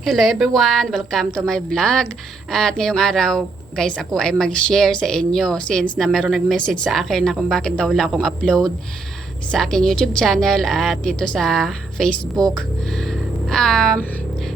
Hello everyone! Welcome to my vlog. At ngayong araw, guys, ako ay mag-share sa inyo since na meron nag-message sa akin na kung bakit daw wala akong upload sa aking YouTube channel at dito sa Facebook. Um,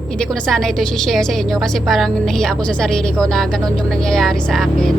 hindi ko na sana ito i-share sa inyo kasi parang nahiya ako sa sarili ko na ganun yung nangyayari sa akin.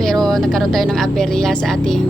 Pero nagkaroon tayo ng aberya sa ating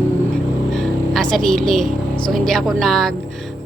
ah, sarili. So hindi ako nag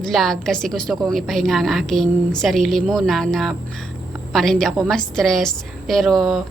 vlog kasi gusto kong ipahinga ang aking sarili muna na para hindi ako ma-stress. Pero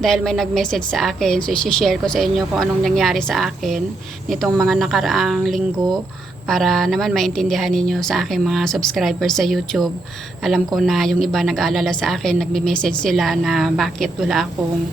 dahil may nag-message sa akin, so i-share ko sa inyo kung anong nangyari sa akin nitong mga nakaraang linggo para naman maintindihan ninyo sa aking mga subscribers sa YouTube. Alam ko na yung iba nag-aalala sa akin, nagme-message sila na bakit wala akong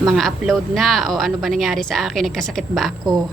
mga upload na o ano ba nangyari sa akin, nagkasakit ba ako.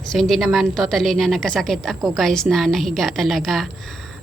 So hindi naman totally na nagkasakit ako guys na nahiga talaga.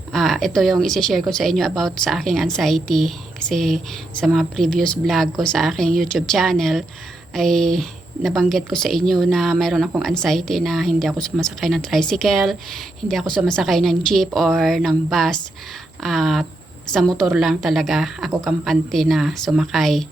Ah, ito yung isi-share ko sa inyo about sa aking anxiety. Kasi sa mga previous vlog ko sa aking YouTube channel ay nabanggit ko sa inyo na mayroon akong anxiety na hindi ako sumasakay ng tricycle, hindi ako sumasakay ng jeep or ng bus. At sa motor lang talaga ako kampante na sumakay.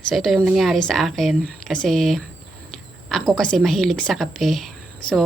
So ito yung nangyari sa akin kasi ako kasi mahilig sa kape. So,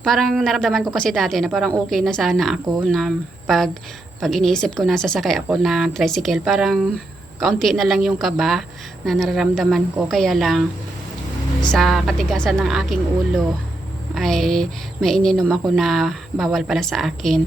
parang naramdaman ko kasi dati na parang okay na sana ako na pag, pag iniisip ko na sasakay ako ng tricycle, parang kaunti na lang yung kaba na nararamdaman ko. Kaya lang, sa katigasan ng aking ulo, ay may ininom ako na bawal pala sa akin.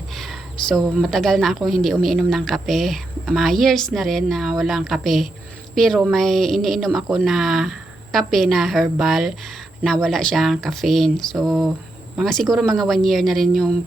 So, matagal na ako hindi umiinom ng kape. Mga years na rin na walang kape. Pero may iniinom ako na kape na herbal na wala siyang caffeine. So, mga siguro mga one year na rin yung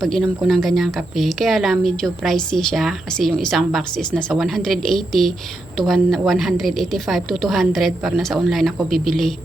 pag-inom ko ng ganyang kape. Kaya lang medyo pricey siya kasi yung isang box is nasa 180 to 185 to 200 pag nasa online ako bibili.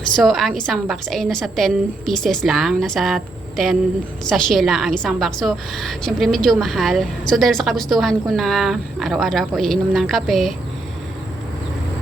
So, ang isang box ay nasa 10 pieces lang, nasa 10 sachet lang ang isang box. So, syempre medyo mahal. So, dahil sa kagustuhan ko na araw-araw ko iinom ng kape,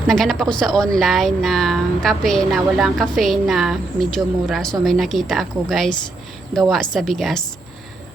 naghanap ako sa online ng kape na walang caffeine na medyo mura. So, may nakita ako guys, gawa sa bigas.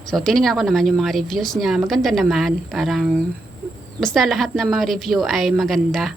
So, tinignan ko naman yung mga reviews niya. Maganda naman. Parang, basta lahat ng mga review ay maganda.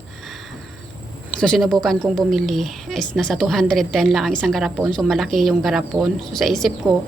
So, sinubukan kong bumili. Is nasa 210 lang ang isang garapon. So, malaki yung garapon. So, sa isip ko,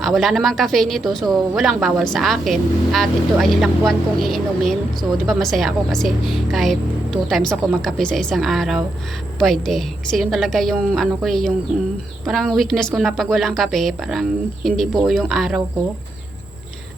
ah, wala namang caffeine ito. So, walang bawal sa akin. At ito ay ilang buwan kong iinumin. So, di ba masaya ako kasi kahit two times ako magkape sa isang araw, pwede. Kasi yun talaga yung ano ko eh, yung mm, parang weakness ko na pag walang kape, parang hindi buo yung araw ko.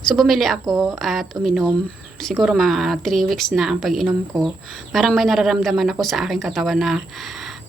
So bumili ako at uminom. Siguro mga 3 weeks na ang pag-inom ko. Parang may nararamdaman ako sa aking katawan na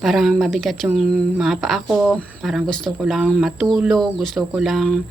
parang mabigat yung mga paa ko. Parang gusto ko lang matulog, gusto ko lang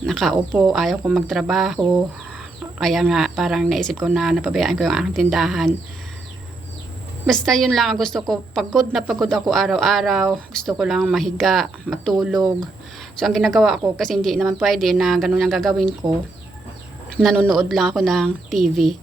nakaupo, ayaw ko magtrabaho. Kaya nga parang naisip ko na napabayaan ko yung aking tindahan. Basta yun lang ang gusto ko. Pagod na pagod ako araw-araw. Gusto ko lang mahiga, matulog. So, ang ginagawa ko, kasi hindi naman pwede na ganun ang gagawin ko, nanonood lang ako ng TV.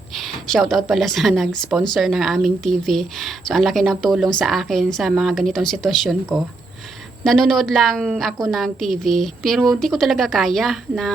Shoutout pala sa nag-sponsor ng aming TV. So, ang laki ng tulong sa akin sa mga ganitong sitwasyon ko. Nanonood lang ako ng TV, pero hindi ko talaga kaya na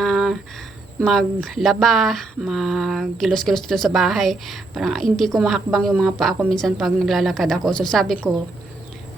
maglaba, magkilos-kilos dito sa bahay. Parang hindi ko mahakbang yung mga paa ko minsan pag naglalakad ako. So sabi ko,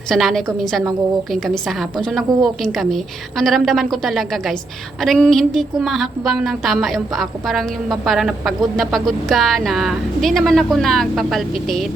sa nanay ko minsan mag-walking kami sa hapon. So nag-walking kami. Ang naramdaman ko talaga guys, parang hindi ko mahakbang ng tama yung paa ko. Parang yung parang napagod na pagod ka na hindi naman ako nagpapalpitate.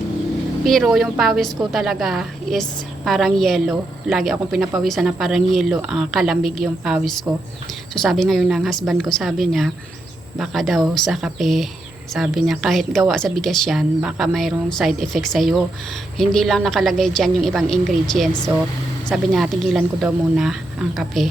Pero yung pawis ko talaga is parang yellow. Lagi akong pinapawisan na parang yellow. Uh, kalamig yung pawis ko. So sabi ngayon ng husband ko, sabi niya, baka daw sa kape, sabi niya, kahit gawa sa bigas yan, baka mayroong side effect sa'yo. Hindi lang nakalagay dyan yung ibang ingredients. So, sabi niya, tigilan ko daw muna ang kape.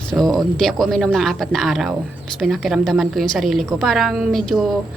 So, hindi ako uminom ng apat na araw. Tapos pinakiramdaman ko yung sarili ko. Parang medyo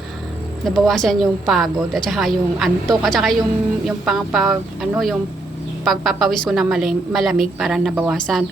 nabawasan yung pagod at saka yung antok at saka yung yung pang pag, ano yung pagpapawis ko maling, malamig para nabawasan.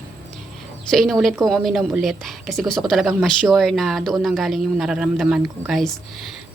So inulit kong uminom ulit kasi gusto ko talagang ma-sure na doon nang galing yung nararamdaman ko guys.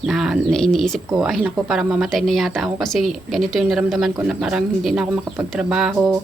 Na, na iniisip ko ay naku parang mamatay na yata ako kasi ganito yung naramdaman ko na parang hindi na ako makapagtrabaho.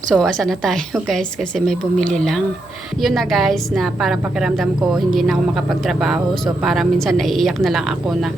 So asa na tayo guys kasi may bumili lang. Yun na guys na para pakiramdam ko hindi na ako makapagtrabaho. So, parang minsan naiiyak na lang ako na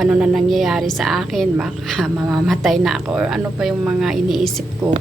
ano na nangyayari sa akin. Mamamatay na ako or ano pa yung mga iniisip ko.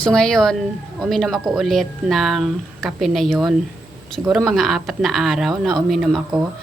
So, ngayon, uminom ako ulit ng kape na yun. Siguro mga apat na araw na uminom ako.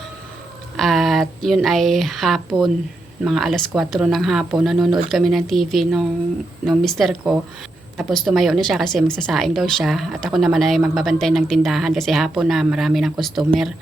At yun ay hapon, mga alas 4 ng hapon, nanonood kami ng TV nung, nung mister ko. Tapos tumayo na siya kasi magsasaing daw siya. At ako naman ay magbabantay ng tindahan kasi hapon na marami ng customer.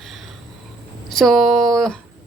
So,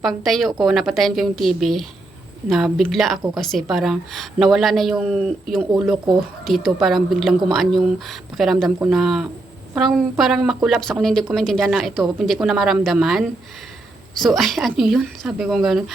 pagtayo ko, napatayan ko yung TV, na bigla ako kasi parang nawala na yung yung ulo ko dito. Parang biglang gumaan yung pakiramdam ko na parang parang makulaps ako na hindi ko maintindihan na ito hindi ko na maramdaman. So ay ano yun? Sabi ko gano'n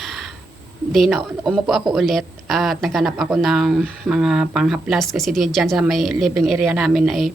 di na umupo ako ulit at naghanap ako ng mga panghaplas kasi di dyan sa may living area namin ay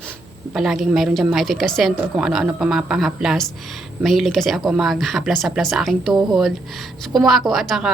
palaging mayroon dyan mga efficacent or kung ano-ano pa mga panghaplas. Mahilig kasi ako maghaplas-haplas sa aking tuhod. So kumuha ako at saka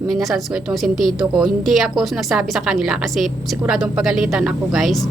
minasage ko itong sentido ko. Hindi ako nagsabi sa kanila kasi siguradong pagalitan ako guys.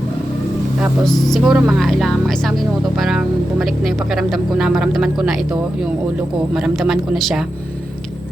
Tapos siguro mga ilang mga isang minuto parang bumalik na yung pakiramdam ko na maramdaman ko na ito, yung ulo ko, maramdaman ko na siya.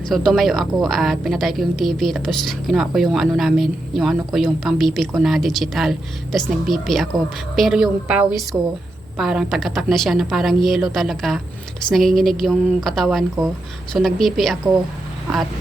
So tumayo ako at pinatay ko yung TV tapos kinuha ko yung ano namin, yung ano ko yung pang BP ko na digital. Tapos nag BP ako. Pero yung pawis ko parang tagatak na siya na parang yellow talaga. Tapos nanginginig yung katawan ko. So nag BP ako at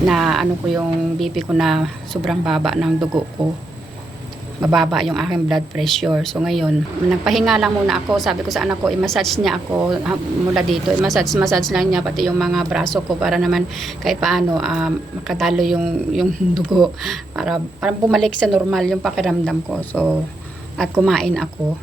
na ano ko yung BP ko na sobrang baba ng dugo ko mababa yung aking blood pressure. So ngayon, nagpahinga lang muna ako. Sabi ko sa anak ko, i-massage niya ako mula dito. I-massage, massage lang niya pati yung mga braso ko para naman kahit paano um, makadalo yung, yung dugo. Para, para bumalik sa normal yung pakiramdam ko. So, at kumain ako.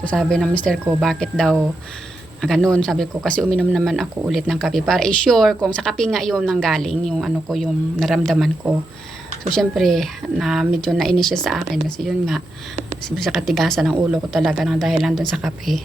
So sabi ng mister ko, bakit daw ganun? Sabi ko, kasi uminom naman ako ulit ng kape. Para i-sure kung sa kape nga yung nanggaling, yung ano ko, yung naramdaman ko. So, syempre, na medyo nainis siya sa akin kasi yun nga, sa katigasan ng ulo ko talaga ng dahilan dun sa kape.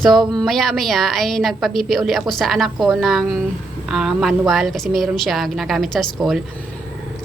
So, maya-maya ay nagpa-BP uli ako sa anak ko ng ah, manual kasi mayroon siya ginagamit sa school.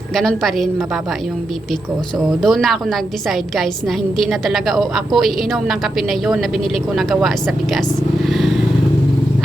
Ganon pa rin, mababa yung BP ko. So, doon na ako nag-decide guys na hindi na talaga o ako iinom ng kape na yun na binili ko na gawa sa bigas.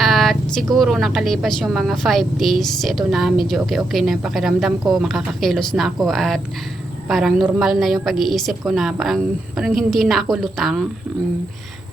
At siguro nakalipas yung mga 5 days, ito na medyo okay-okay na yung pakiramdam ko, makakakilos na ako at parang normal na yung pag-iisip ko na parang, parang hindi na ako lutang. Mm.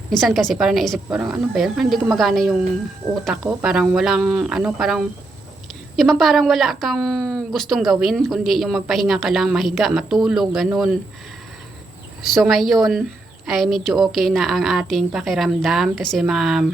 Minsan kasi parang naisip parang ano ba yan? Parang hindi gumagana yung utak ko. Parang walang, ano, parang, yung parang wala kang gustong gawin, kundi yung magpahinga ka lang, mahiga, matulog, ganun. So ngayon, ay medyo okay na ang ating pakiramdam kasi mga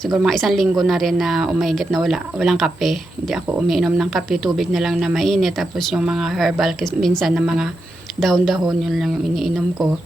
siguro mga isang linggo na rin na umahigit na wala, walang kape. Hindi ako umiinom ng kape, tubig na lang na mainit. Tapos yung mga herbal, kasi minsan na mga dahon-dahon, yun lang yung iniinom ko.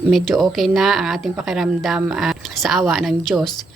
Medyo okay na ang ating pakiramdam at sa awa ng Diyos.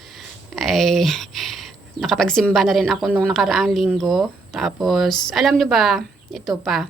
Ay, nakapagsimba na rin ako nung nakaraang linggo. Tapos, alam nyo ba, ito pa,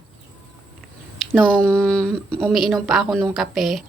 nung umiinom pa ako nung kape,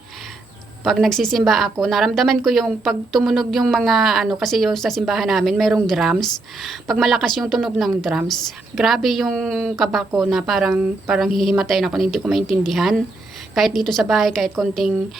pag nagsisimba ako, naramdaman ko yung pag tumunog yung mga ano kasi yung sa simbahan namin mayroong drums. Pag malakas yung tunog ng drums, grabe yung kaba ko na parang parang hihimatay ako na hindi ko maintindihan. Kahit dito sa bahay, kahit konting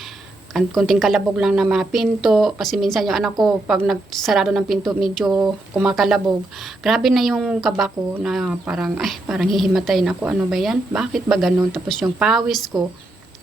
konting kalabog lang na mga pinto. Kasi minsan yung anak ko pag nagsarado ng pinto medyo kumakalabog. Grabe na yung kaba ko na parang ay parang hihimatay na ako. Ano ba yan? Bakit ba ganun? Tapos yung pawis ko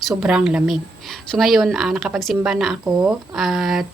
sobrang lamig. So ngayon, ah, nakapagsimba na ako at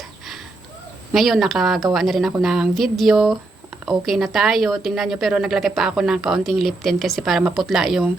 ngayon nakagawa na rin ako ng video. Okay na tayo. Tingnan nyo, pero naglagay pa ako ng kaunting lip kasi para maputla yung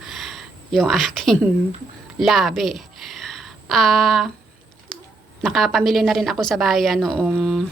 yung aking labi. Ah, nakapamili na rin ako sa bayan noong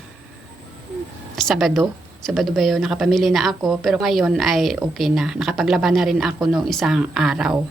Sabado. Sabado ba yun? Nakapamili na ako. Pero ngayon ay okay na. Nakapaglaban na rin ako noong isang araw.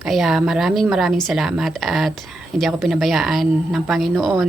Kaya maraming maraming salamat at hindi ako pinabayaan ng Panginoon.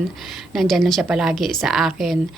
Nandyan lang siya palagi sa akin.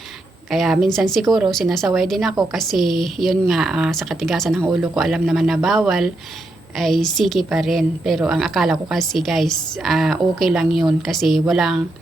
Kaya minsan siguro sinasaway din ako kasi yun nga ah, sa katigasan ng ulo ko alam naman na bawal ay sige pa rin. Pero ang akala ko kasi guys, ah, okay lang yun kasi walang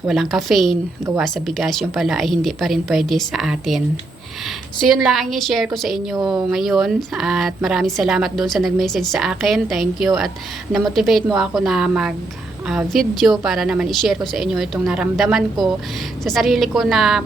walang caffeine, gawa sa bigas, yung pala ay hindi pa rin pwede sa atin. So yun lang ang i-share ko sa inyo ngayon at maraming salamat doon sa nag-message sa akin. Thank you. At na-motivate mo ako na mag ah, video para naman i-share ko sa inyo itong naramdaman ko sa sarili ko na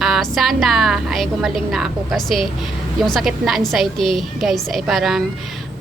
ah, sana ay gumaling na ako kasi yung sakit na anxiety guys ay parang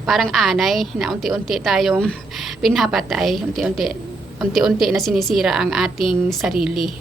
parang anay na unti-unti tayong pinapatay. Unti-unti unti-unti na sinisira ang ating sarili.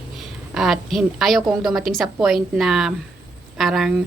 At hin- ayaw kong dumating sa point na parang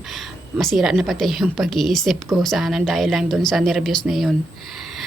masira na pati yung pag-iisip ko sana dahil lang dun sa nervyos na yun.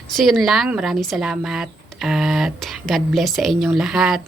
So yun lang, maraming salamat at God bless sa inyong lahat.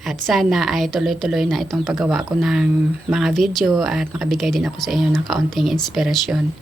At sana ay tuloy-tuloy na itong paggawa ko ng mga video at makabigay din ako sa inyo ng kaunting inspirasyon.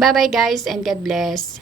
Bye-bye guys and God bless.